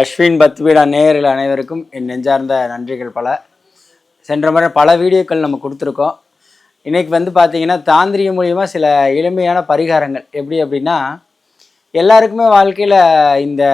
அஸ்வின் பத்வீடா நேயர்கள் அனைவருக்கும் என் நெஞ்சார்ந்த நன்றிகள் பல. சென்ற முறை பல வீடியோக்கள் நம்ம கொடுத்துருக்கோம். இன்றைக்கி வந்து பார்த்திங்கன்னா தாந்திரிகம் மூலியமாக சில எளிமையான பரிகாரங்கள். எப்படி அப்படின்னா எல்லாருக்குமே வாழ்க்கையில் இந்த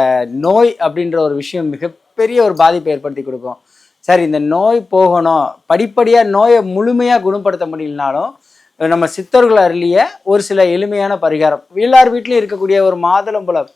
நோய் அப்படின்ற ஒரு விஷயம் மிகப்பெரிய ஒரு பாதிப்பை ஏற்படுத்தி கொடுக்கும். சரி இந்த நோய் போகணும். படிப்படியாக நோயை முழுமையாக குணப்படுத்த முடியலனாலும் நம்ம சித்தர்கள் அருளிய ஒரு சில எளிமையான பரிகாரம். எல்லார் வீட்லேயும் இருக்கக்கூடிய ஒரு மாதுளம்பழம்.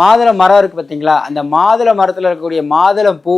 மாதுளை மரம் இருக்குது பார்த்தீங்களா? அந்த மாதுளை மரத்தில் இருக்கக்கூடிய மாதுளம் பூ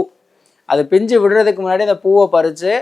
அது பிஞ்சு விடுறதுக்கு முன்னாடி அந்த பூவை பறித்து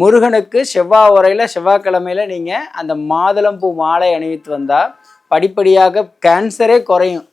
முருகனுக்கு செவ்வாய் உரையில் செவ்வாய்க்கிழமையில நீங்கள் அந்த மாதுளம் பூ மாலை அணிவித்து வந்தால் படிப்படியாக கேன்சரே குறையும்.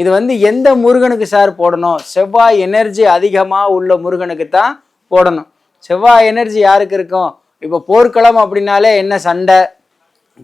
இது வந்து எந்த முருகனுக்கு சார் போடணும்? செவ்வாய் எனர்ஜி அதிகமாக உள்ள முருகனுக்கு தான் போடணும். செவ்வாய் எனர்ஜி யாருக்கு இருக்கும்? இப்போ போர்க்களம் அப்படின்னாலே என்ன சண்டை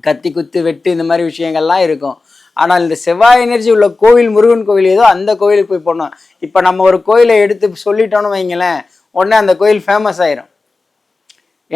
கத்தி குத்து வெட்டு இந்த மாதிரி விஷயங்கள்லாம் இருக்கும். ஆனால் இந்த செவ்வாய் எனர்ஜி உள்ள கோவில் முருகன் கோவில் ஏதோ அந்த கோவிலுக்கு போய் போடணும். இப்போ நம்ம ஒரு கோயிலை எடுத்து சொல்லிட்டோம்னு வைங்களேன் உடனே அந்த கோயில் ஃபேமஸ் ஆயிரும்.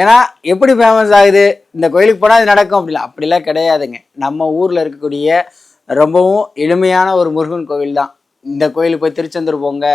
ஏன்னா எப்படி ஃபேமஸ் ஆகுது? இந்த கோயிலுக்கு போனால் இது நடக்கும். அப்படிலாம் அப்படிலாம் கிடையாதுங்க. நம்ம ஊரில் இருக்கக்கூடிய ரொம்பவும் எளிமையான ஒரு முருகன் கோவில் தான். இந்த கோயிலுக்கு போய் திருச்செந்தூர் போங்க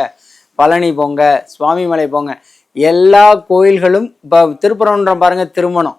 பழனி போங்க சுவாமிமலை போங்க. எல்லா கோயில்களும் இப்போ திருப்பரங்குன்றம் பாருங்கள் திருமணம்.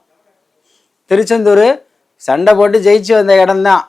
திருச்செந்தூர் சண்டை போட்டு ஜெயிச்சு வந்த இடம்தான்.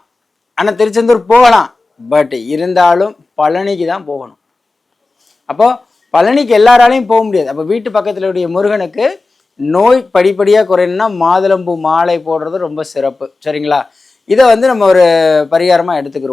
ஆனால் திருச்செந்தூர் போகலாம். பட் இருந்தாலும் பழனிக்கு தான் போகணும். அப்போது பழனிக்கு எல்லாராலையும் போக முடியாது. அப்போ வீட்டு பக்கத்தில் உடைய முருகனுக்கு நோய் படிப்படியாக குறையணும்னா மாதுளம்பூ மாலை போடுறது ரொம்ப சிறப்பு. சரிங்களா? இதை வந்து நம்ம ஒரு பரிகாரமாக எடுத்துக்கிறோம்.